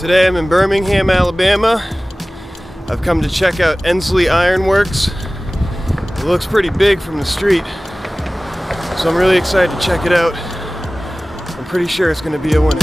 Today I'm in Birmingham, Alabama. I've come to check out Ensley Ironworks. It looks pretty big from the street, so I'm really excited to check it out. I'm pretty sure it's going to be a winner.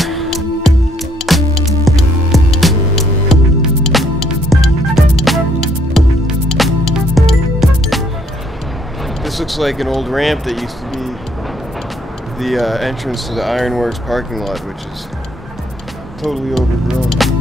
This looks like an old ramp that used to be the uh, entrance to the Ironworks parking lot, which is totally overgrown.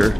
Here,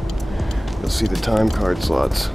you'll see the time card slots.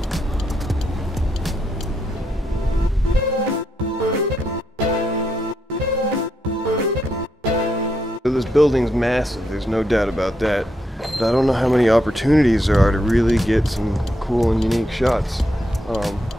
So this building's massive, there's no doubt about that. But I don't know how many opportunities there are to really get some cool and unique shots. Um,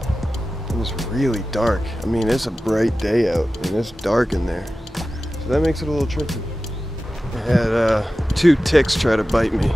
and it's really dark. I mean, it's a bright day out, and it's dark in there. So that makes it a little tricky. I had uh, two ticks try to bite me.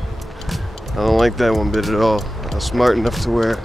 I don't like that one bit at all. I was smart enough to wear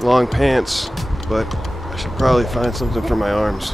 long pants, but I should probably find something for my arms.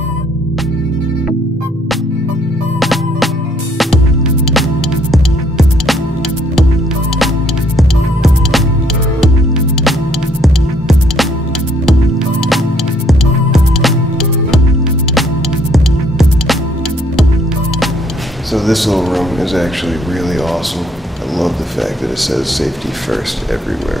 This little room is actually really awesome. I love the fact that it says safety first everywhere.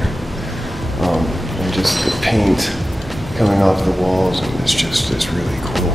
Um, and just the paint coming off the walls and it's just it's really cool.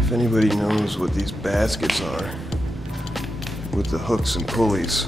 If anybody knows what these baskets are with the hooks and pulleys,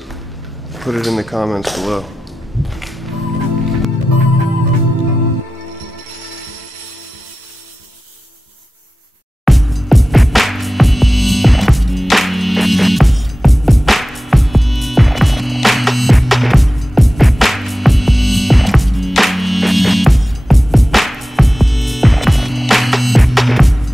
put it in the comments below.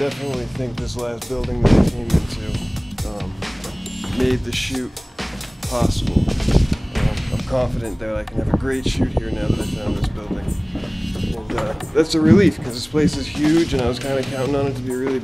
This last building that I came into um, made the shoot possible. Um, I'm confident that I can have a great shoot here now that I found this building. And uh, that's a relief because this place is huge and I was kind of counting on it to be really,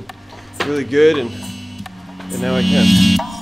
really good and, and now I can.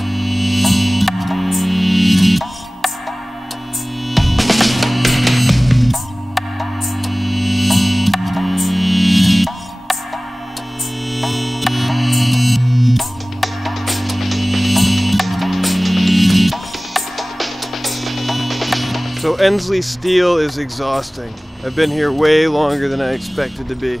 Ensley Steel is exhausting. I've been here way longer than I expected to be,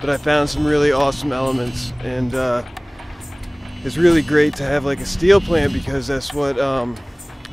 but I found some really awesome elements, and uh, it's really great to have like a steel plant because that's what um,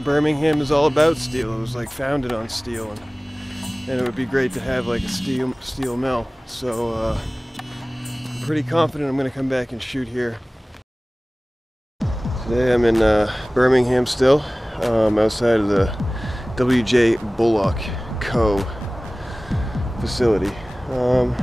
Birmingham is all about. Steel. It was like founded on steel, and, and it would be great to have like a steel steel mill. So uh, I'm pretty confident I'm going to come back and shoot here. Today I'm in uh, Birmingham still, um, outside of the W.J. Bullock Co. facility. Um,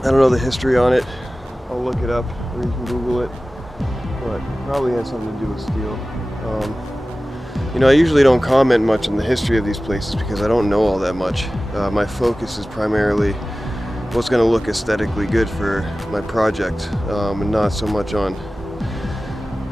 I don't know the history on it. I'll look it up, or you can Google it. But probably has something to do with steel. Um, you know, I usually don't comment much on the history of these places because I don't know all that much. Uh, my focus is primarily what's going to look aesthetically good for my project, um, and not so much on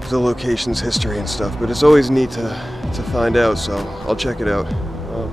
the location's history and stuff. But it's always neat to to find out, so I'll check it out. Um,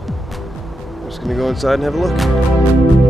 I'm just gonna go inside and have a look.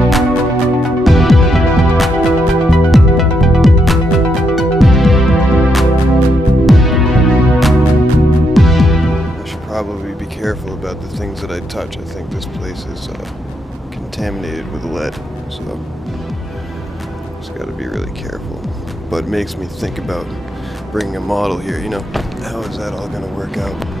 Bringing a model here. You know, how is that all to work out?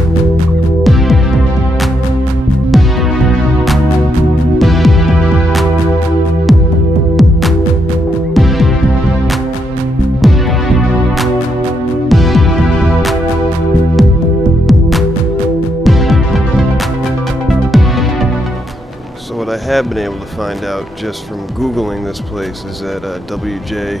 Find out just from Googling this place is that uh, WJ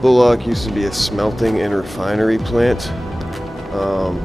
Bullock used to be a smelting and refinery plant. Um,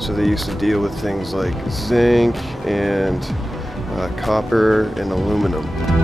so they used to deal with things like zinc and uh, copper and aluminum.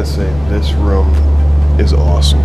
gotta say, this room is awesome.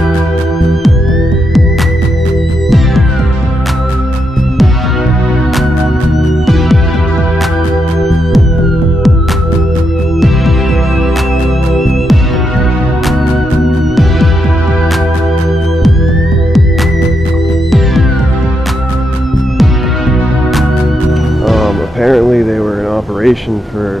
For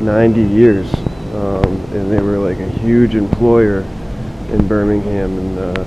90 years, um, and they were like a huge employer in Birmingham, and uh,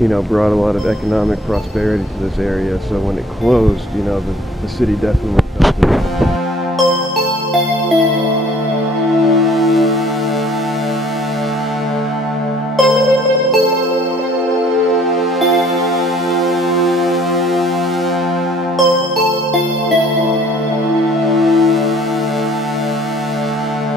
you know brought a lot of economic prosperity to this area. So when it closed, you know the, the city definitely felt it.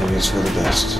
Maybe it's for the best.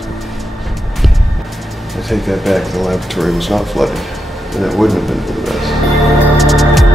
I take that back. The laboratory was not flooded, and it wouldn't have been for the best.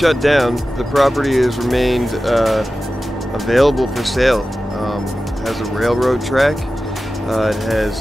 Shut down, the property has remained uh, available for sale. Um, it has a railroad track. Uh, it has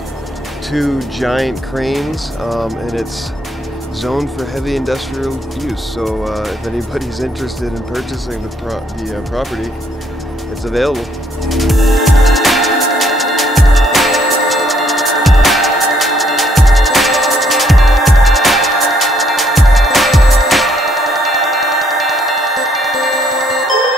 two giant cranes, um, and it's zoned for heavy industrial use. So uh, if anybody's interested in purchasing the, pro- the uh, property, it's available.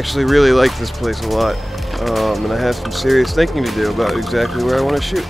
Actually really like this place a lot, um, and I have some serious thinking to do about exactly where I want to shoot.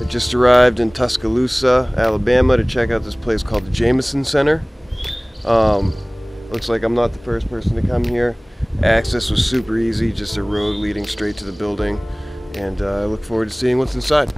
I just arrived in Tuscaloosa, Alabama to check out this place called the Jameson Center. Um, looks like I'm not the first person to come here. Access was super easy, just a road leading straight to the building, and uh, I look forward to seeing what's inside.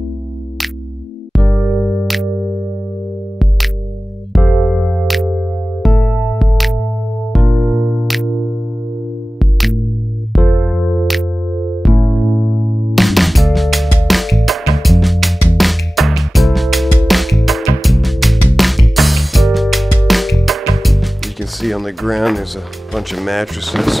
Ground there's a bunch of mattresses.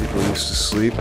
People used to sleep.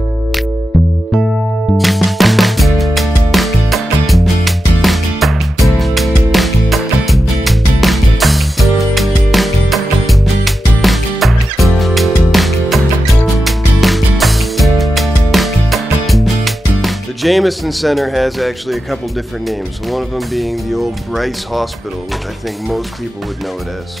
The Jameson Center has actually a couple different names, one of them being the old Bryce Hospital, which I think most people would know it as.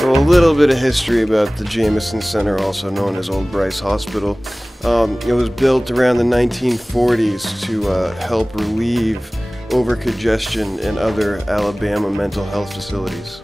A little bit of history about the Jameson Center, also known as Old Bryce Hospital. Um, it was built around the 1940s to uh, help relieve overcongestion in other Alabama mental health facilities.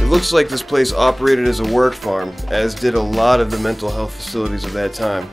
It looks like this place operated as a work farm, as did a lot of the mental health facilities of that time.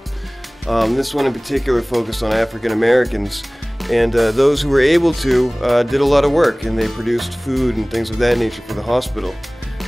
Um, this one in particular focused on African Americans, and uh, those who were able to uh, did a lot of work, and they produced food and things of that nature for the hospital.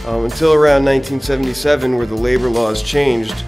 Um, until around 1977, where the labor laws changed,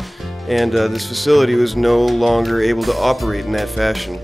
and uh, this facility was no longer able to operate in that fashion.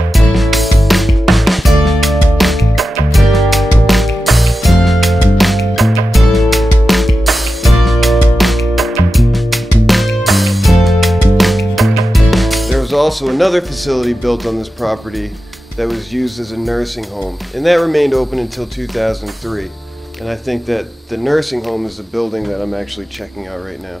There was also another facility built on this property that was used as a nursing home, and that remained open until 2003. And I think that the nursing home is the building that I'm actually checking out right now.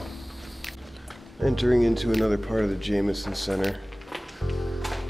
Entering into another part of the Jameson Center.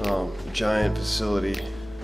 Um, giant facility.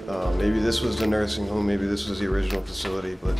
Uh, maybe this was the nursing home, maybe this was the original facility, but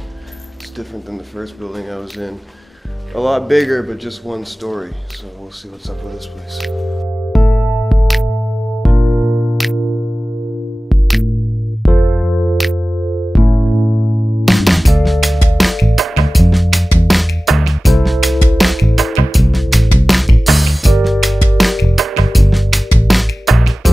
it's different than the first building I was in. A lot bigger, but just one story. So we'll see what's up with this place.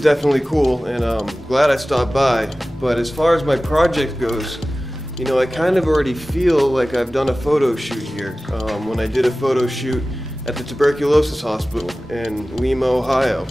Definitely cool, and I'm um, glad I stopped by. But as far as my project goes, you know, I kind of already feel like I've done a photo shoot here. Um, when I did a photo shoot at the Tuberculosis Hospital in Lima, Ohio,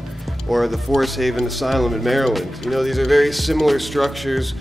or the Forest Haven Asylum in Maryland. You know, these are very similar structures,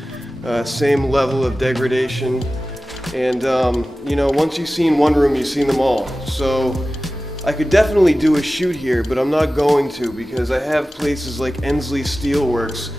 uh, same level of degradation, and um, you know, once you've seen one room, you've seen them all. So I could definitely do a shoot here, but I'm not going to because I have places like Ensley Steelworks,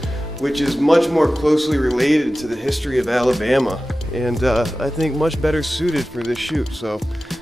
which is much more closely related to the history of Alabama, and uh, I think much better suited for this shoot. So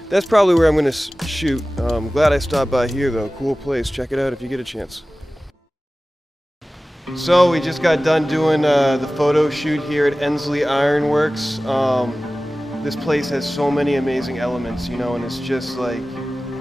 that's probably where I'm going to shoot. I'm um, glad I stopped by here though. Cool place. Check it out if you get a chance. So we just got done doing uh, the photo shoot here at Ensley Ironworks. Um, this place has so many amazing elements, you know, and it's just like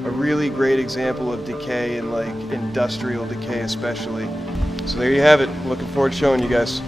a really great example of decay and like industrial decay especially. So there you have it. Looking forward to showing you guys.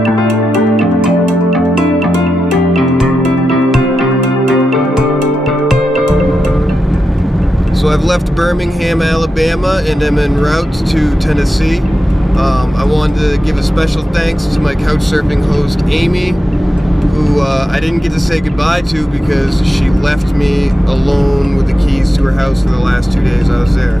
So, I've left Birmingham, Alabama, and am en route to Tennessee. Um, I wanted to give a special thanks to my couchsurfing host, Amy, who uh, I didn't get to say goodbye to because she left me alone with the keys to her house for the last two days I was there.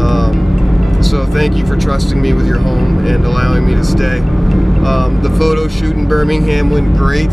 Um, so thank you for trusting me with your home and allowing me to stay. Um, the photo shoot in Birmingham went great.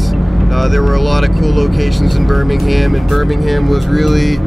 Uh, there were a lot of cool locations in Birmingham, and Birmingham was really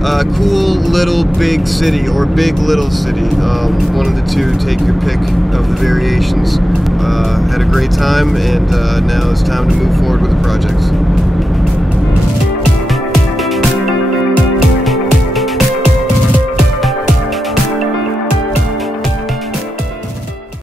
a cool little big city or big little city. Um, one of the two, take your pick of the variations. Uh, had a great time, and uh, now it's time to move forward with the project.